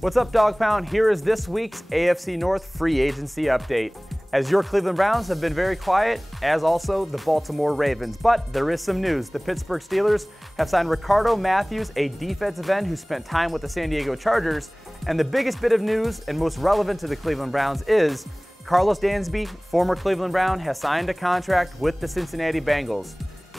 What's up, Dog Pound? Here is this week's AFC North free agency update. As your Cleveland Browns have been very quiet, as also the Baltimore Ravens. But there is some news. The Pittsburgh Steelers have signed Ricardo Matthews, a defensive end who spent time with the San Diego Chargers. And the biggest bit of news and most relevant to the Cleveland Browns is Carlos Dansby, former Cleveland Brown, has signed a contract with the Cincinnati Bengals.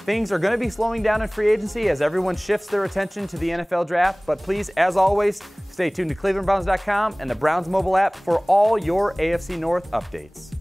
Things are going to be slowing down in free agency as everyone shifts their attention to the NFL draft, but please, as always, stay tuned to clevelandbrowns.com and the Browns mobile app for all your AFC North updates.